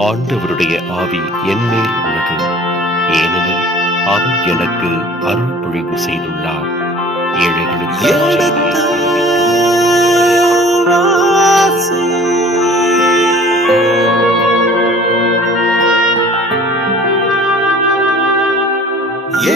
ஆண்டவருடைய ஆவி என்மேல் உள்ளது ஏனெனில் அவர் எனக்கு அருள் பொழிவு செய்துள்ளார். ஏழைகளுக்கு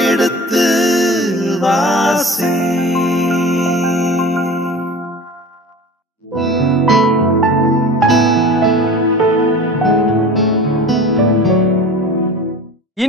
எடுத்து வாசி.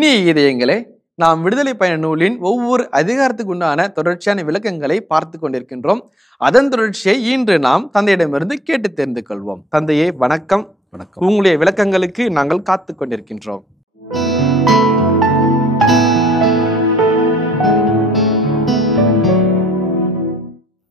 இனிய இதயங்களே நாம் விடுதலை பயண நூலின் ஒவ்வொரு அதிகாரத்துக்கு உண்டான தொடர்ச்சியான விளக்கங்களை பார்த்து கொண்டிருக்கின்றோம். அதன் தொடர்ச்சியை இன்று நாம் தந்தையிடமிருந்து கேட்டு தெரிந்து கொள்வோம். தந்தையே வணக்கம். வணக்கம். உங்களுடைய விளக்கங்களுக்கு நாங்கள் காத்து கொண்டிருக்கின்றோம்.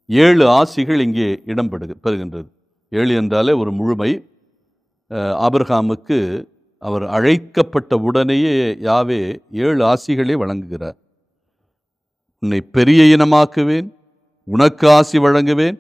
ஏழு ஆசிகள் இங்கே இடம் பெறு- பெறுகின்றது ஏழு என்றாலே ஒரு முழுமை. ஆபிரகாமுக்கு அவர் அழைக்கப்பட்ட உடனேயே யாவே ஏழு ஆசிகளை வழங்குகிறார். உன்னை பெரிய இனமாக்குவேன் உனக்கு ஆசி வழங்குவேன்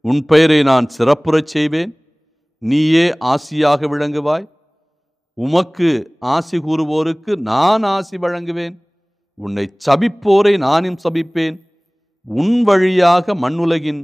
உன் பெயரை நான் சிறப்புறச் செய்வேன் நீயே ஆசியாக விளங்குவாய் உமக்கு ஆசி கூறுவோருக்கு நான் ஆசி வழங்குவேன் உன்னை சபிப்போரை நானும் சபிப்பேன் உன் வழியாக மண்ணுலகின்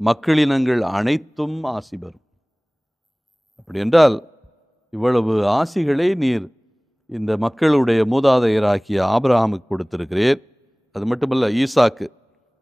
மக்களினங்கள் அனைத்தும் ஆசி பெறும். அப்படி என்றால் இவ்வளவு ஆசிகளை நீர் இந்த மக்களுடைய மூதாதையராகிய ஆபிரஹாமுக்கு கொடுத்திருக்கிறீர். அது மட்டுமல்ல ஈசாக்கு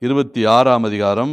இருபத்தி ஆறாம் அதிகாரம்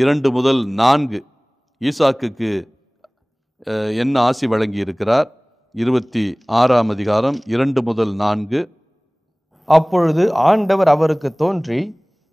இரண்டு முதல் நான்கு. ஈசாக்குக்கு என்ன ஆசி வழங்கி இருக்கிறார் இருபத்தி ஆறாம் அதிகாரம் இரண்டு முதல் நான்கு. அப்பொழுது ஆண்டவர் அவருக்கு தோன்றி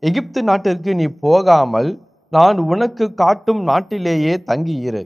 எகிப்து நாட்டிற்கு நீ போகாமல் நான் உனக்கு காட்டும் நாட்டிலேயே தங்கியிரு.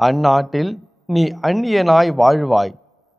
அந்நாட்டில் நீ அந்நியனாய் வாழ்வாய்.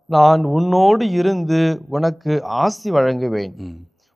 நான் உன்னோடு இருந்து உனக்கு ஆசி வழங்குவேன்.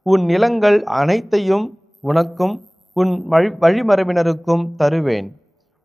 உன் நிலங்கள் அனைத்தையும் உனக்கும் உன் வழி வழிமரபினருக்கும் தருவேன்.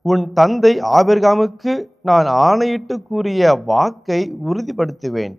உன் தந்தை ஆபிரகாமுக்கு நான் ஆணையிட்டு கூறிய வாக்கை உறுதிப்படுத்துவேன்.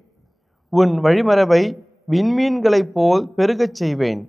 உன் வழிமரபை விண்மீன்களைப் போல் பெருகச் செய்வேன்.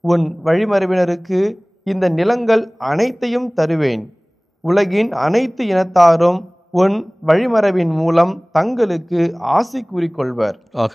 உன் வழிமரபினருக்கு இந்த நிலங்கள் அனைத்தையும் தருவேன். உலகின் அனைத்து இனத்தாரும் உன் வழிமரபின் மூலம் தங்களுக்கு ஆசி கூறிக்கொள்வர். ஆக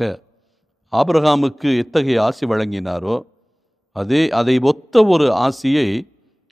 ஆபிரகாமுக்கு எத்தகைய ஆசி வழங்கினாரோ அதே அதை ஒத்த ஒரு ஆசியை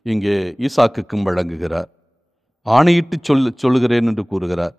இங்கே ஈசாக்குக்கும் வழங்குகிறார். ஆணையிட்டு சொல் சொல்லுகிறேன் என்று கூறுகிறார்.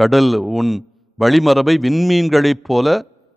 கடல் உன் வழிமரபை விண்மீன்களைப் போல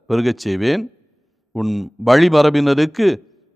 பெருகச் செய்வேன். உன் வழிமரபினருக்கு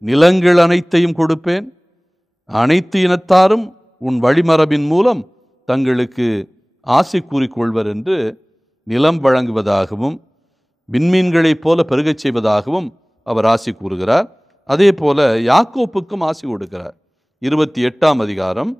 நிலங்கள் அனைத்தையும் கொடுப்பேன். அனைத்து இனத்தாரும் உன் வழிமரபின் மூலம் தங்களுக்கு ஆசி கூறிக்கொள்வர் என்று நிலம் வழங்குவதாகவும் விண்மீன்களைப் போல பெருகச் செய்வதாகவும் அவர் ஆசி கூறுகிறார். அதே போல யாக்கோப்புக்கும் ஆசி கொடுக்கிறார். இருபத்தி எட்டாம் அதிகாரம்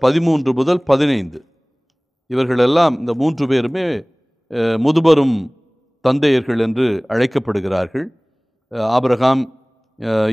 பதிமூன்று முதல் பதினைந்து. இவர்களெல்லாம் இந்த மூன்று பேருமே முதுபெரும் தந்தையர்கள் என்று அழைக்கப்படுகிறார்கள். அஹ், ஆபிரகாம்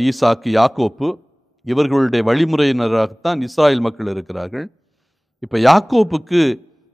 ஈசாக்கு யாக்கோப்பு இவர்களுடைய வழிமுறையினராகத்தான் இஸ்ராயல் மக்கள் இருக்கிறார்கள். இப்போ யாக்கோப்புக்கு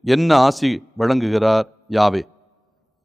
என்ன ஆசி வழங்குகிறார்? யாவே.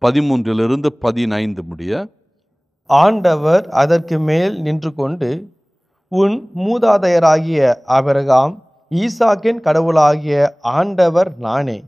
பதிமூன்றிலிருந்து பதினைந்து முடிய. ஆண்டவர் அதற்கு மேல் நின்று கொண்டு உன் மூதாதையராகிய ஆபிரகாம் ஈசாக்கின் கடவுளாகிய ஆண்டவர் நானே.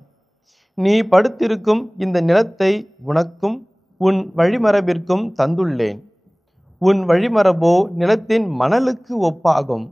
நீ படுத்திருக்கும் இந்த நிலத்தை உனக்கும் உன் வழிமரபிற்கும் தந்துள்ளேன். உன் வழிமரபோ நிலத்தின் மணலுக்கு ஒப்பாகும்.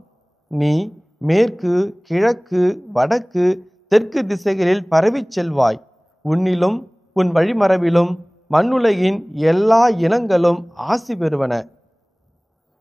நீ மேற்கு கிழக்கு வடக்கு தெற்கு திசைகளில் பரவிச் செல்வாய். உன்னிலும் உன் வழிமரபிலும் மண்ணுலகின் எல்லா இனங்களும் ஆசி பெறுவன.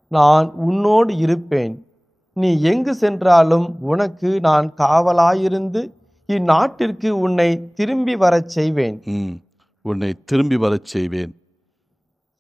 நான் உன்னோடு இருப்பேன். நீ எங்கு சென்றாலும் உனக்கு நான் காவலாயிருந்து இந்நாட்டிற்கு உன்னை திரும்பி வரச் செய்வேன். ம், உன்னை திரும்பி வரச் செய்வேன்.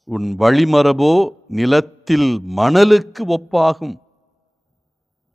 உன் வழிமரபோ நிலத்தில் மணலுக்கு ஒப்பாகும்.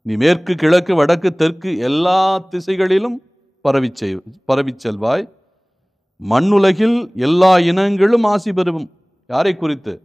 நீ மேற்கு கிழக்கு வடக்கு தெற்கு எல்லா திசைகளிலும் பரவிச் செய் பரவிச் செல்வாய். மண்ணுலகில் எல்லா இனங்களும் ஆசி பெறும். யாரை குறித்து?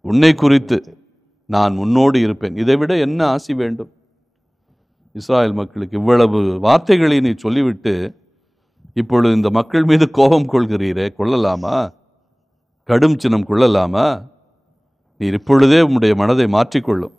உன்னை குறித்து. நான் உன்னோடு இருப்பேன். இதைவிட என்ன ஆசி வேண்டும்? இஸ்ராயல் மக்களுக்கு இவ்வளவு வார்த்தைகளை நீ சொல்லிவிட்டு இப்பொழுது இந்த மக்கள் மீது கோபம் கொள்கிறீரே கொள்ளலாமா கடும் சினம் கொள்ளலாமா? நீர் இப்பொழுதே உம்முடைய மனதை மாற்றிக்கொள்ளும்.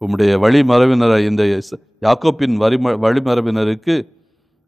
உம்முடைய வழிமரபினர் இந்த யாக்கோப்பின் வரிம வழிமரபினருக்கு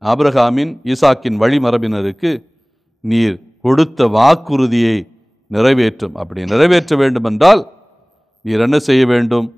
ஆபிரகாமின் ஈசாக்கின் வழிமரபினருக்கு நீர் கொடுத்த வாக்குறுதியை நிறைவேற்றும். அப்படி நிறைவேற்ற வேண்டும் என்றால் நீர் என்ன செய்ய வேண்டும்?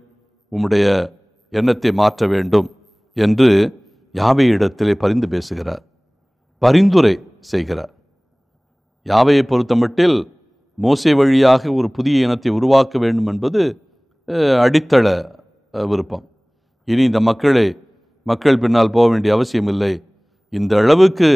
உம்முடைய எண்ணத்தை மாற்ற வேண்டும் என்று யாவை இடத்திலே பரிந்து பேசுகிறார். பரிந்துரை செய்கிறார். யாவையை பொறுத்தமட்டில் மோசை வழியாக ஒரு புதிய இனத்தை உருவாக்க வேண்டும் என்பது அடித்தள விருப்பம். இனி இந்த மக்களை மக்கள் பின்னால் போக வேண்டிய அவசியம் இல்லை இந்த அளவுக்கு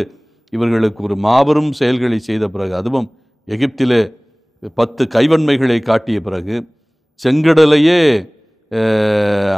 இவர்களுக்கு ஒரு மாபெரும் செயல்களை செய்த பிறகு அதுவும் எகிப்திலே பத்து கைவன்மைகளை காட்டிய பிறகு செங்கடலையே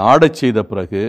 ஆடச் செய்த பிறகு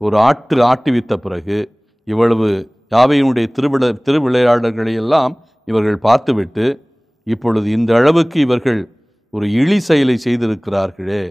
ஒரு ஆட்டு ஆட்டுவித்த பிறகு இவ்வளவு யாவையினுடைய திருவிழ திருவிளையாடல்களை எல்லாம் இவர்கள் பார்த்துவிட்டு இப்பொழுது இந்த அளவுக்கு இவர்கள் ஒரு இழி செயலை செய்திருக்கிறார்களே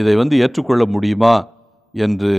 இதை வந்து ஏற்றுக்கொள்ள முடியுமா என்று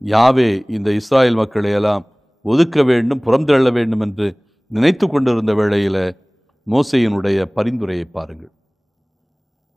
யாவே இந்த இஸ்ராயல் மக்களை எல்லாம் ஒதுக்க வேண்டும் புறந்தள்ள வேண்டும் என்று நினைத்து கொண்டிருந்த வேளையில் மோசையினுடைய பரிந்துரையை பாருங்கள்.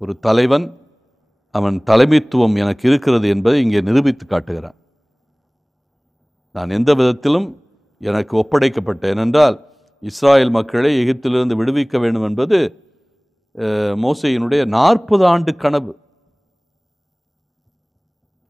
ஒரு தலைவன் அவன் தலைமைத்துவம் எனக்கு இருக்கிறது என்பதை இங்கே நிரூபித்து காட்டுகிறான். நான் எந்த விதத்திலும் எனக்கு ஒப்படைக்கப்பட்டேன் ஏனென்றால் இஸ்ராயல் மக்களை எகிப்திலிருந்து விடுவிக்க வேண்டும் என்பது மோசையினுடைய நாற்பது ஆண்டு கனவு.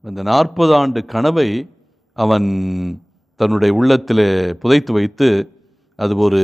அந்த நாற்பது ஆண்டு கனவை அவன் தன்னுடைய உள்ளத்தில் புதைத்து வைத்து அது ஒரு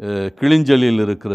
அஹ், கிளிஞ்சலில் இருக்கிற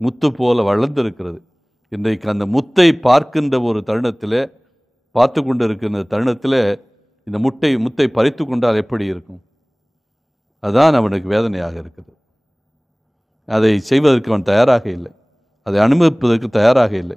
முத்து போல வளர்ந்திருக்கிறது. இன்றைக்கு அந்த முத்தை பார்க்கின்ற ஒரு தருணத்தில் பார்த்து கொண்டு இருக்கின்ற தருணத்தில் இந்த முட்டை முத்தை பறித்து கொண்டால் எப்படி இருக்கும்? அதான் அவனுக்கு வேதனையாக இருக்குது. அதை செய்வதற்கு அவன் தயாராக இல்லை. அதை அனுமதிப்பதற்கு தயாராக இல்லை.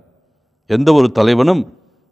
எந்த ஒரு தலைவனும்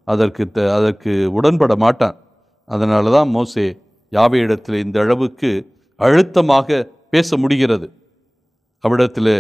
அதற்கு த- அதற்கு உடன்பட மாட்டான். அதனால தான் மோசே யாவை இடத்தில் இந்த அளவுக்கு அழுத்தமாக பேச முடிகிறது. அவ்விடத்தில்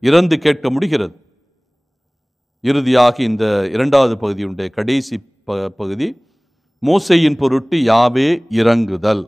இறந்து கேட்க முடிகிறது. இறுதியாக இந்த இரண்டாவது பகுதியுடைய கடைசி ப பகுதி மோசையின் பொருட்டு யாவே இறங்குதல்.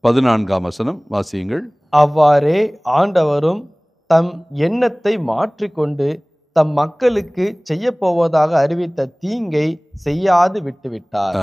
பதினான்காம் வசனம் வாசியுங்கள். அவ்வாறே ஆண்டவரும் தம் எண்ணத்தை மாற்றிக்கொண்டு தம் மக்களுக்கு செய்யப்போவதாக அறிவித்த தீங்கை செய்யாது விட்டுவிட்டார்.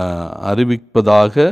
அறிவிப்பதாக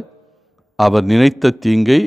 அவர் நினைத்த தீங்கை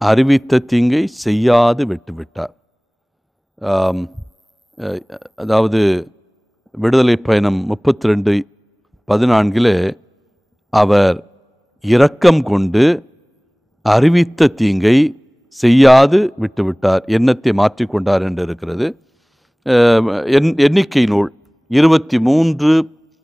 அறிவித்த தீங்கை செய்யாது விட்டுவிட்டார். அதாவது விடுதலை பயணம் முப்பத்தி ரெண்டு பதினான்கில் அவர் இரக்கம் கொண்டு அறிவித்த தீங்கை செய்யாது விட்டுவிட்டார். எண்ணத்தை மாற்றிக்கொண்டார் என்று இருக்கிறது. எண் எண்ணிக்கை நூல் இருபத்தி மூன்று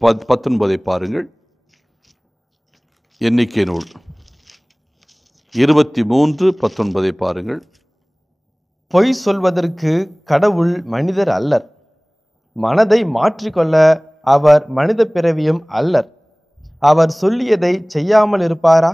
பத் பத்தொன்பதை பாருங்கள். எண்ணிக்கை நூல் இருபத்தி மூன்று பத்தொன்பதை பாருங்கள். பொய் சொல்வதற்கு கடவுள் மனிதர் அல்லர். மனதை மாற்றிக்கொள்ள அவர் மனித பிறவியும் அல்லர். அவர் சொல்லியதை செய்யாமல் இருப்பாரா.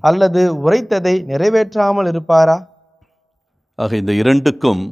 அல்லது உரைத்ததை நிறைவேற்றாமல் இருப்பாரா? ஆக இந்த இரண்டுக்கும்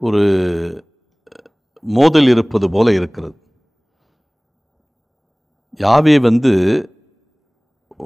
ஒரு மோதல் இருப்பது போல இருக்கிறது. யாவே வந்து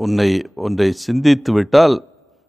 உன்னை ஒன்றை சிந்தித்து விட்டால்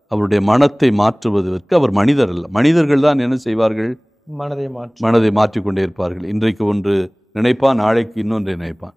அவருடைய மனத்தை மாற்றுவதற்கு அவர் மனிதர் அல்ல. மனிதர்கள் தான் என்ன செய்வார்கள்? மனதை மாற்றி. மனதை மாற்றிக்கொண்டே இருப்பார்கள். இன்றைக்கு ஒன்று நினைப்பான் நாளைக்கு இன்னொன்றை நினைப்பான்.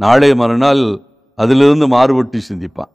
நாளை மறுநாள் அதிலிருந்து மாறுபட்டு சிந்திப்பான்.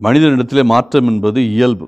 மனிதனிடத்திலே மாற்றம் என்பது இயல்பு.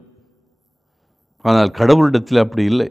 ஆனால் கடவுளிடத்தில் அப்படி இல்லை.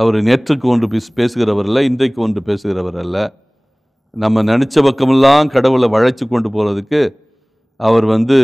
அவர் நேற்றுக்கு ஒன்று பேசுகிறவர் அல்ல இன்றைக்கு ஒன்று பேசுகிறவர் அல்ல. நம்ம நினச்ச பக்கமெல்லாம் கடவுளை வளைச்சி கொண்டு போகிறதுக்கு அவர் வந்து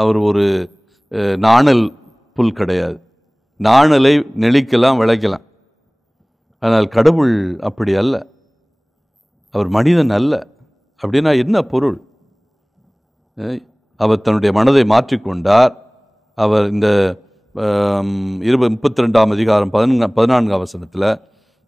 அவர் ஒரு நாணல் புல் கிடையாது. நாணலை நெளிக்கலாம் விளைக்கலாம். ஆனால் கடவுள் அப்படி அல்ல. அவர் மனிதன் அல்ல. அப்படின்னா என்ன பொருள்? அவர் தன்னுடைய மனதை மாற்றிக்கொண்டார். அவர் இந்த இருபது முப்பத்தி ரெண்டாம் அதிகாரம் பதினா பதினான்காம் வசனத்தில்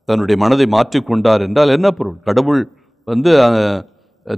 தன்னுடைய மனதை மாற்றிக்கொண்டார் என்றால் என்ன பொருள்? கடவுள் வந்து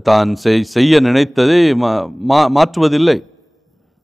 தான் செய்- செய்ய நினைத்ததை மா- மா- மாற்றுவதில்லை.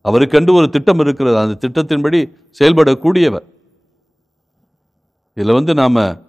அவருக்கென்று ஒரு திட்டம் இருக்கிறது. அந்த திட்டத்தின்படி செயல்படக்கூடியவர். இதில் வந்து நாம்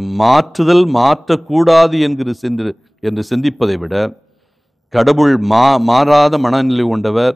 மாற்றுதல் மாற்றக்கூடாது என்கிற சென்று என்று சிந்திப்பதை விட கடவுள் மா மாறாத மனநிலை கொண்டவர்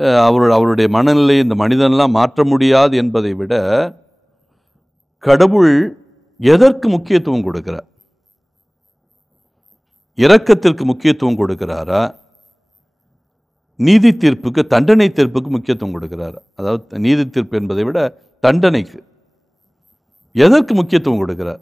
அஹ், அவர் அவருடைய மனநிலையை இந்த மனிதனெல்லாம் மாற்ற முடியாது என்பதை விட கடவுள் எதற்கு முக்கியத்துவம் கொடுக்கிறார்? இரக்கத்திற்கு முக்கியத்துவம் கொடுக்கிறாரா? நீதி தீர்ப்புக்கு தண்டனை தீர்ப்புக்கு முக்கியத்துவம் கொடுக்கிறார்? அதாவது நீதி தீர்ப்பு என்பதை விட தண்டனைக்கு எதற்கு முக்கியத்துவம் கொடுக்கிறார்?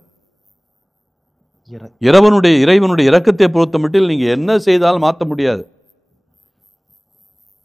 இறை- இறைவனுடைய இறைவனுடைய இரக்கத்தை பொறுத்த மட்டில் நீங்க என்ன செய்தாலும் மாற்ற முடியாது.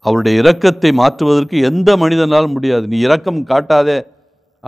அவருடைய இரக்கத்தை மாற்றுவதற்கு எந்த மனிதனாலும் முடியாது. நீ இரக்கம் காட்டாதே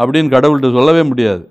அப்படின்னு கடவுள்கிட்ட சொல்லவே முடியாது.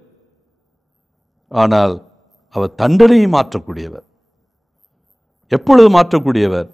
ஆனால் அவர் தண்டனையை மாற்றக்கூடியவர். எப்பொழுது மாற்றக்கூடியவர்?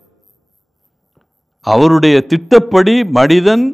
அவருடைய திட்டப்படி மனிதன்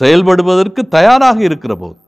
செயல்படுவதற்கு தயாராக இருக்கிற போது.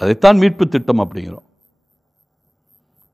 அதைத்தான் மீட்பு திட்டம் அப்படிங்கிறோம்.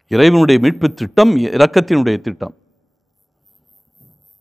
இறைவனுடைய மீட்பு திட்டம் இரக்கத்தினுடைய திட்டம்.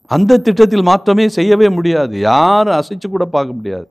அந்த திட்டத்தில் மாற்றமே செய்யவே முடியாது. யாரும் அசைச்சு கூட பார்க்க முடியாது.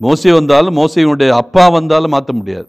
மோசை வந்தாலும் மோசையினுடைய அப்பா வந்தாலும் மாற்ற முடியாது.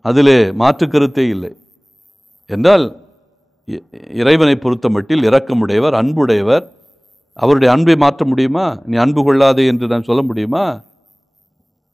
அதில் மாற்று கருத்தே இல்லை. என்றால் இ- இறைவனை பொறுத்த மட்டில் இரக்கமுடையவர் அன்புடையவர் அவருடைய அன்பை மாற்ற முடியுமா? நீ அன்பு கொள்ளாதே என்று நான் சொல்ல முடியுமா?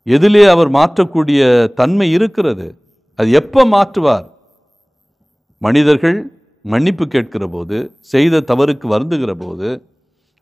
எதிலே அவர் மாற்றக்கூடிய தன்மை இருக்கிறது. அது எப்போ மாற்றுவார்? மனிதர்கள் மன்னிப்பு கேட்கிற போது செய்த தவறுக்கு வருந்துகிற போது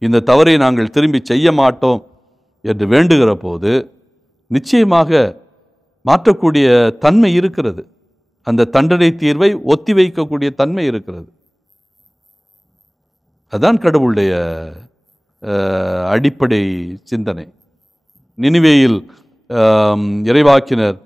இந்த தவறை நாங்கள் திரும்பி செய்ய மாட்டோம் என்று வேண்டுகிற போது நிச்சயமாக மாற்றக்கூடிய தன்மை இருக்கிறது. அந்த தண்டனை தீர்வை ஒத்தி வைக்கக்கூடிய தன்மை இருக்கிறது. அதான் கடவுளுடைய அடிப்படை சிந்தனை. நினிவேயில் இறைவாக்கினர்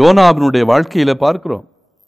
யோனாவினுடைய வாழ்க்கையில பார்க்கிறோம்.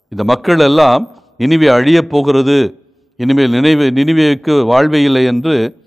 இந்த மக்கள் எல்லாம் நினைவே அழியப் போகிறது இனிமேல் நினைவு நினைவேக்கு வாழ்வே இல்லை என்று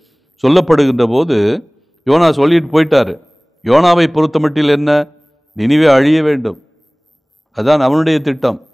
சொல்லப்படுகின்ற போது யோனா சொல்லிட்டு போயிட்டார். யோனாவை பொறுத்தமட்டில் என்ன? நினிவே அழிய வேண்டும். அதான் அவனுடைய திட்டம்.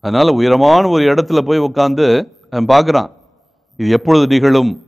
அதனால் உயரமான ஒரு இடத்துல போய் உட்காந்து அவன் பார்க்குறான். இது எப்பொழுது நிகழும்?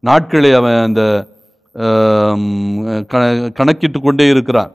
நாட்களை அவன் அந்த கண- கணக்கிட்டு கொண்டே இருக்கிறான்.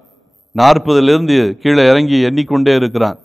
நாற்பதுலேருந்து கீழே இறங்கி எண்ணிக்கொண்டே இருக்கிறான்.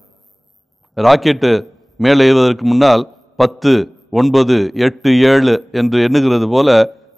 ராக்கெட்டு மேலே ஏறுவதற்கு முன்னால் பத்து ஒன்பது எட்டு ஏழு என்று எண்ணுகிறது போல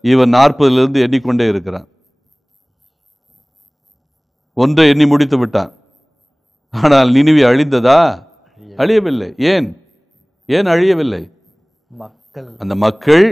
இவன் நாற்பதிலிருந்து எண்ணிக்கொண்டே இருக்கிறான். ஒன்றை எண்ணி முடித்து விட்டான். ஆனால் நினிவி அழிந்ததா? அழியவில்லை. ஏன்? ஏன் அழியவில்லை? மக்கள். அந்த மக்கள்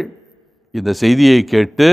இந்த செய்தியை கேட்டு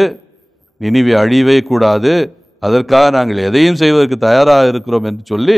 நினிவே அழியவே கூடாது. அதற்காக நாங்கள் எதையும் செய்வதற்கு தயாராக இருக்கிறோம் என்று சொல்லி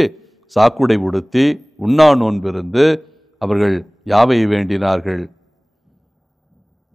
சாக்குடை உடுத்தி உண்ணா நோன்பிருந்து அவர்கள் யாவை வேண்டினார்கள்?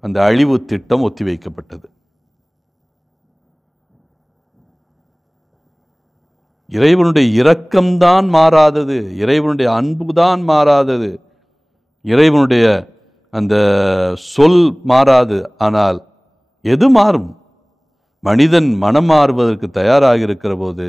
அந்த அழிவு திட்டம் ஒத்திவைக்கப்பட்டது. இறைவனுடைய இரக்கம்தான் மாறாதது. இறைவனுடைய அன்புதான் மாறாதது. இறைவனுடைய அந்த சொல் மாறாது. ஆனால் எது மாறும்? மனிதன் மனம் மாறுவதற்கு தயாராக இருக்கிற போது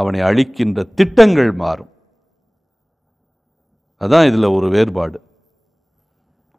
அவனை அழிக்கின்ற திட்டங்கள் மாறும். அதான் இதில் ஒரு வேறுபாடு.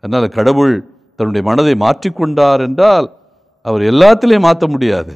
அதனால் கடவுள் தன்னுடைய மனதை மாற்றிக்கொண்டார் என்றால் அவர் எல்லாத்திலையும் மாற்ற முடியாது.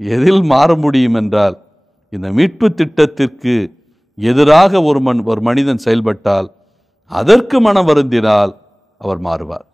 எதில் மாற முடியும் என்றால் இந்த மீட்பு திட்டத்திற்கு எதிராக ஒரு மன் ஒரு மனிதன் செயல்பட்டால் அதற்கு மனம் வருந்தினால் அவர் மாறுவார்.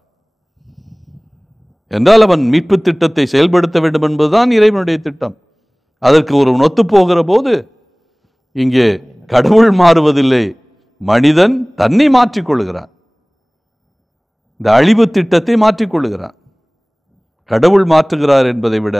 என்றால் அவன் மீட்பு திட்டத்தை செயல்படுத்த வேண்டும் என்பதுதான் இறைவனுடைய திட்டம். அதற்கு ஒரு ஒத்து போகிற போது இங்கே கடவுள் மாறுவதில்லை மனிதன் தன்னை மாற்றிக்கொள்கிறான். இந்த அழிவு திட்டத்தை மாற்றிக்கொள்கிறான். கடவுள் மாற்றுகிறார் என்பதை விட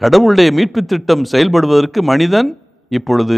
கடவுளுடைய மீட்பு திட்டம் செயல்படுவதற்கு மனிதன் இப்பொழுது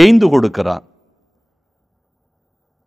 ஏய்ந்து கொடுக்கிறான்.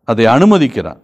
அதை அனுமதிக்கிறான்.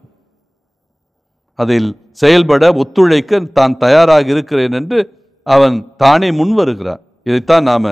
அதில் செயல்பட ஒத்துழைக்க தான் தயாராக இருக்கிறேன் என்று அவன் தானே முன் வருகிறான் இதைத்தான் நாம்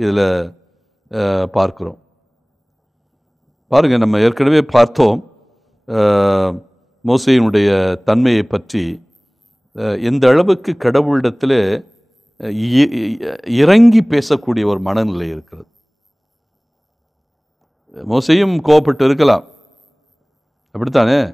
இதில் பார்க்குறோம். பாருங்க நம்ம ஏற்கனவே பார்த்தோம் மோசையினுடைய தன்மையை பற்றி. எந்த அளவுக்கு கடவுளிடத்தில் இ- இறங்கி பேசக்கூடிய ஒரு மனநிலை இருக்கிறது. மோசையும் கோபப்பட்டு இருக்கலாம். அப்படித்தானே?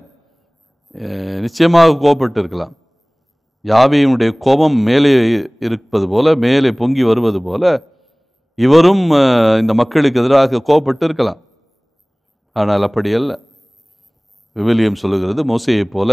நிச்சயமாக கோபப்பட்டு இருக்கலாம். யாவையினுடைய கோபம் மேலே இருப்பது போல மேலே பொங்கி வருவது போல இவரும் இந்த மக்களுக்கு எதிராக கோபப்பட்டு இருக்கலாம் ஆனால் அப்படி அல்ல விவிலியம் சொல்லுகிறது மோசையைப் போல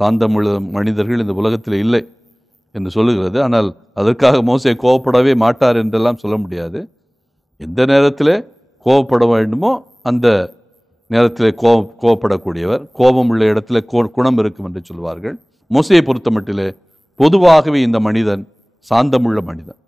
சாந்தமுள்ள மனிதர்கள் இந்த உலகத்தில் இல்லை என்று சொல்லுகிறது. ஆனால் அதற்காக மோசையை கோவப்படவே மாட்டார் என்றெல்லாம் சொல்ல முடியாது. எந்த நேரத்தில் கோவப்பட வேண்டுமோ அந்த நேரத்தில் கோ கோவப்படக்கூடியவர் கோபம் உள்ள இடத்துல கோ குணம் இருக்கும் என்று சொல்வார்கள். மோசையை பொறுத்த மட்டிலே பொதுவாகவே இந்த மனிதன் சாந்தமுள்ள மனிதன்.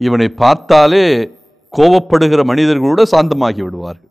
இவனை பார்த்தாலே கோபப்படுகிற மனிதர்கள் சாந்தமாகி விடுவார்கள்.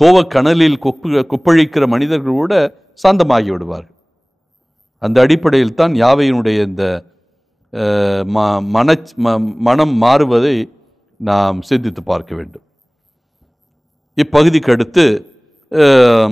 கோவக்கணலில் கொப்பு கொப்பழிக்கிற மனிதர்கள் கூட சாந்தமாகி விடுவார்கள். அந்த அடிப்படையில் தான் யாவையினுடைய இந்த ம மன ம- மனம் மாறுவதை நாம் சிந்தித்து பார்க்க வேண்டும். இப்பகுதிக்கு அடுத்து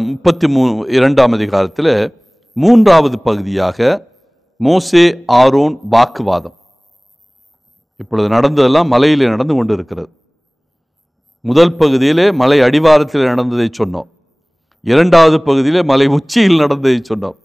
முப்பத்தி மூ இரண்டாம் அதிகாரத்தில் மூன்றாவது பகுதியாக மோசே ஆரோன் வாக்குவாதம். இப்பொழுது நடந்ததெல்லாம் மலையிலே நடந்து கொண்டு இருக்கிறது முதல் பகுதியிலே மலை அடிவாரத்தில் நடந்ததை சொன்னோம். இரண்டாவது பகுதியிலே மலை உச்சியில் நடந்ததை சொன்னோம்.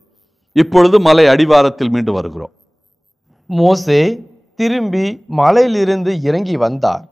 இப்பொழுது மலை அடிவாரத்தில் மீண்டு வருகிறோம். மோசே திரும்பி மலையிலிருந்து இறங்கி வந்தார்.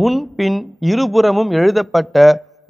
முன் பின் இருபுறமும் எழுதப்பட்ட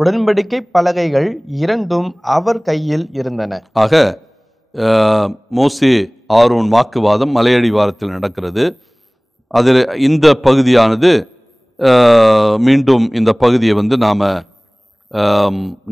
உடன்படிக்கை பலகைகள் இரண்டும் அவர் கையில் இருந்தன. ஆக மோசே ஆரோன் வாக்குவாதம் மலையடிவாரத்தில் நடக்கிறது. அதில் இந்த பகுதியானது மீண்டும் இந்த பகுதியை வந்து நாம்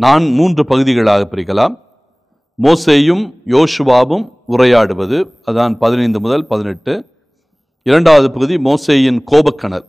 நான் மூன்று பகுதிகளாக பிரிக்கலாம். மோசேயும் யோசுவாவும் உரையாடுவது அதான் பதினைந்து முதல் பதினெட்டு. இரண்டாவது பகுதி மோசேயின் கோபக்கணல்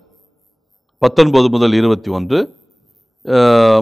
பத்தொன்பது முதல் இருபத்தி ஒன்று.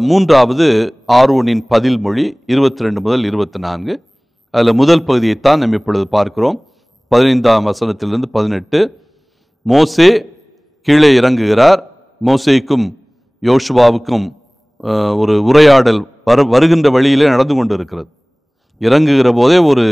மூன்றாவது ஆர்வனின் பதில் மொழி இருபத்தி ரெண்டு முதல் இருபத்தி நான்கு. அதில் முதல் பகுதியைத்தான் நம்ம இப்பொழுது பார்க்கிறோம். பதினைந்தாம் வசனத்திலிருந்து பதினெட்டு. மோசே கீழே இறங்குகிறார். மோசேக்கும் யோசுவாவுக்கும் ஒரு உரையாடல் வரு வருகின்ற வழியிலே நடந்து கொண்டு இருக்கிறது இறங்குகிற போதே ஒரு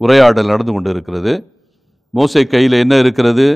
உரையாடல் நடந்து கொண்டு இருக்கிறது மோசே கையில் என்ன இருக்கிறது?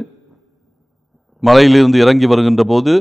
மலையிலிருந்து இறங்கி வருகின்ற போது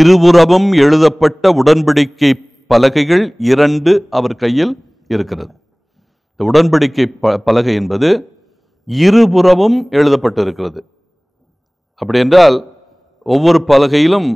இருபுறமும் எழுதப்பட்ட உடன்படிக்கை பலகைகள் இரண்டு அவர் கையில் இருக்கிறது. இந்த உடன்படிக்கை ப பலகை என்பது இருபுறமும் எழுதப்பட்டு இருக்கிறது அப்படி என்றால் ஒவ்வொரு பலகையிலும்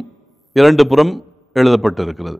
இரண்டு புறம் எழுதப்பட்டு இருக்கிறது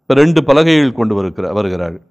இப்போ ரெண்டு பலகைகள் கொண்டு வருகிற வருகிறார்கள்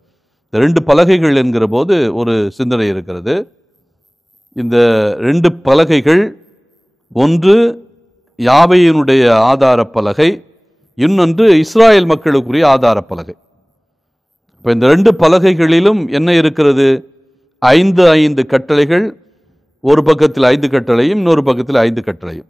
இந்த ரெண்டு பலகைகள் என்கிற போது ஒரு சிந்தனை இருக்கிறது. இந்த ரெண்டு பலகைகள் ஒன்று யாவையினுடைய ஆதார பலகை இன்னொன்று இஸ்ராயல் மக்களுக்குரிய ஆதார பலகை. இப்போ இந்த ரெண்டு பலகைகளிலும் என்ன இருக்கிறது? ஐந்து ஐந்து கட்டளைகள் ஒரு பக்கத்தில் ஐந்து கட்டளையும் இன்னொரு பக்கத்தில் ஐந்து கட்டளையும்.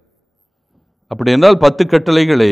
அப்படி என்றால் பத்து கட்டளைகளை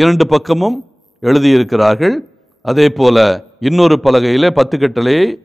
இரண்டு பக்கமும் எழுதியிருக்கிறார்கள். அதே போல இன்னொரு பலகையில் பத்து கட்டளையை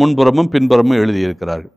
முன்புறமும் பின்புறமும் எழுதியிருக்கிறார்கள்.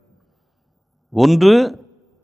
ஒன்று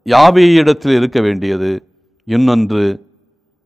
யாவேயிடத்தில் இருக்க வேண்டியது? இன்னொன்று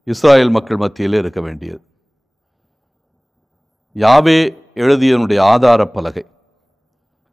இஸ்ராயல் மக்கள் மத்தியிலே இருக்க வேண்டியது. யாவே எழுதியனுடைய ஆதார பலகை.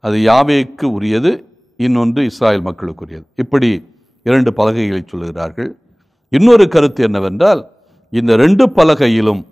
அது யாவேக்கு உரியது? இன்னொன்று இஸ்ராயல் மக்களுக்குரியது. இப்படி இரண்டு பலகைகளை சொல்லுகிறார்கள். இன்னொரு கருத்து என்னவென்றால் இந்த ரெண்டு பலகையிலும்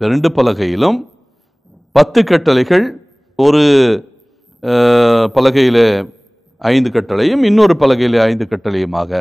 ரெண்டு பலகையிலும் பத்து கட்டளைகள் ஒரு பலகையில் ஐந்து கட்டளையும் இன்னொரு பலகையில் ஐந்து கட்டளையுமாக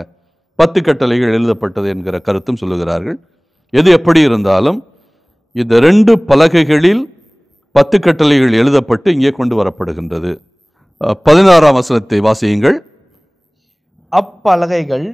பத்து கட்டளைகள் எழுதப்பட்டது என்கிற கருத்தும் சொல்லுகிறார்கள். எது எப்படி இருந்தாலும் இந்த ரெண்டு பலகைகளில் பத்து கட்டளைகள் எழுதப்பட்டு இங்கே கொண்டு வரப்படுகின்றது. பதினாறாம் வசனத்தை வாசியுங்கள். அப்பலகைகள்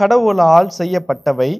கடவுளால் செய்யப்பட்டவை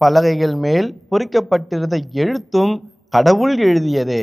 பலகைகள் மேல் பொறிக்கப்பட்டிருந்த எழுத்தும் கடவுள் எழுதியதே.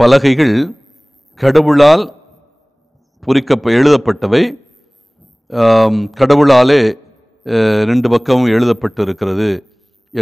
பலகைகள் கடவுளால் பொறிக்க எழுதப்பட்டவை கடவுளாலே ரெண்டு பக்கமும் எழுதப்பட்டு இருக்கிறது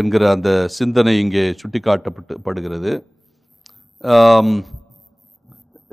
என்கிற அந்த சிந்தனை இங்கே சுட்டிக்காட்டப்பட்டு படுகிறது.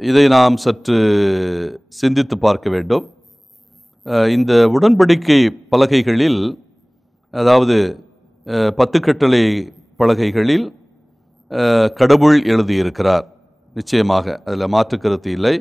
இதை நாம் சற்று சிந்தித்து பார்க்க வேண்டும். இந்த உடன்படிக்கை பலகைகளில் அதாவது பத்துக்கட்டளை பத்து கட்டளை பலகைகளில் கடவுள் எழுதியிருக்கிறார். நிச்சயமாக அதில் மாற்று கருத்து இல்லை.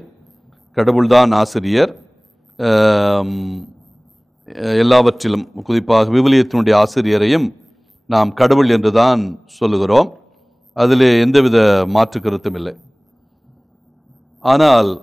கடவுள்தான் ஆசிரியர். எல்லாவற்றிலும் குறிப்பாக விவிலியத்தினுடைய ஆசிரியரையும் நாம் கடவுள் என்று தான் சொல்லுகிறோம். அதில் எந்தவித மாற்று கருத்தும் இல்லை. ஆனால்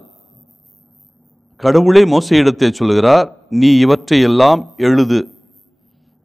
கடவுளே மோசையிடத்தை சொல்லுகிறார் நீ இவற்றை எல்லாம் எழுது.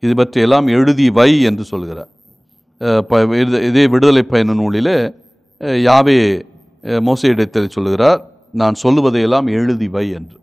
இது பற்றியெல்லாம் எழுதி வை என்று சொல்கிறார் இது- இதே விடுதலை பயண நூலிலே யாவே அஹ் மோசையிடத்தில் சொல்லுகிறார் நான் சொல்லுவதையெல்லாம் எழுதி வை என்று.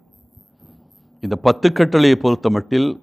இந்த பத்து கட்டளையை பொறுத்த மட்டில்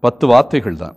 பத்து வார்த்தைகள் தான்.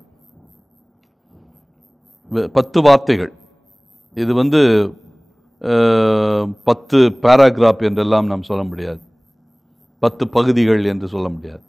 பத்து வார்த்தைகள். இது வந்து பத்து பேராகிராஃப் என்றெல்லாம் நாம் சொல்ல முடியாது. பத்து பகுதிகள் என்று சொல்ல முடியாது.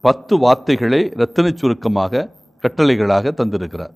பத்து வார்த்தைகளை ரத்தின சுருக்கமாக கட்டளைகளாக தந்திருக்கிறார்.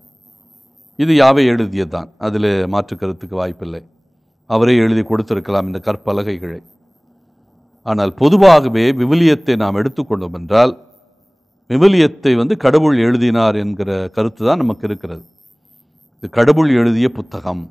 இது யாவை எழுதியதுதான். அதில் மாற்று கருத்துக்கு வாய்ப்பில்லை. அவரே எழுதி கொடுத்திருக்கலாம் இந்த கற்பலகைகளை. ஆனால் பொதுவாகவே விவிலியத்தை நாம் எடுத்துக்கொண்டோம் என்றால் விவிலியத்தை வந்து கடவுள் எழுதினார் என்கிற கருத்து தான் நமக்கு இருக்கிறது. இது கடவுள் எழுதிய புத்தகம்.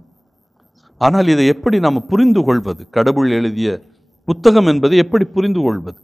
ஆனால் இதை எப்படி நாம் புரிந்து கொள்வது கடவுள் எழுதிய புத்தகம் என்பதை எப்படி புரிந்து கொள்வது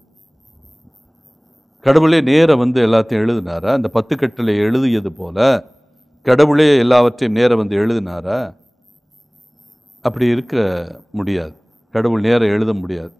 கடவுளே நேர வந்து எல்லாத்தையும் எழுதினாரா? அந்த பத்து கட்டளை எழுதியது போல கடவுளே எல்லாவற்றையும் நேர வந்து எழுதினாரா? அப்படி இருக்க முடியாது. கடவுள் நேர எழுத முடியாது.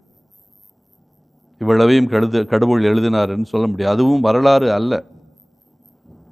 இவ்வளவையும் கழுது கடவுள் எழுதினாருன்னு சொல்ல முடியாது. அதுவும் வரலாறு அல்ல.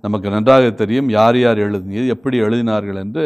நமக்கு நன்றாக தெரியும் யார் யார் எழுதினது எப்படி எழுதினார்கள் என்று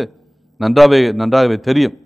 நன்றாகவே நன்றாகவே தெரியும்.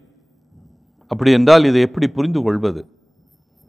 அப்படி என்றால் இதை எப்படி புரிந்து கொள்வது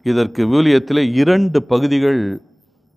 இதற்கு விவிலியத்தில் இரண்டு பகுதிகள்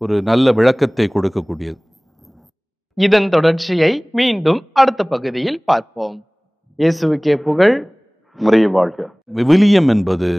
ஒரு நல்ல விளக்கத்தை கொடுக்கக்கூடியது. இதன் தொடர்ச்சியை மீண்டும் அடுத்த பகுதியில் பார்ப்போம். இயேசுவுக்கே புகழ். முறையை வாழ்க. விவிலியம் என்பது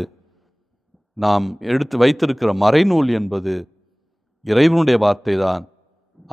நாம் எடுத்து வைத்திருக்கிற மறைநூல் என்பது இறைவனுடைய வார்த்தை தான்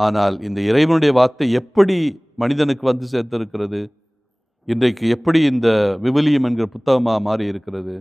ஆனால் இந்த இறைவனுடைய வார்த்தை எப்படி மனிதனுக்கு வந்து சேர்த்திருக்கிறது? இன்றைக்கு எப்படி இந்த விவிலியம் என்கிற புத்தகமாக மாறி இருக்கிறது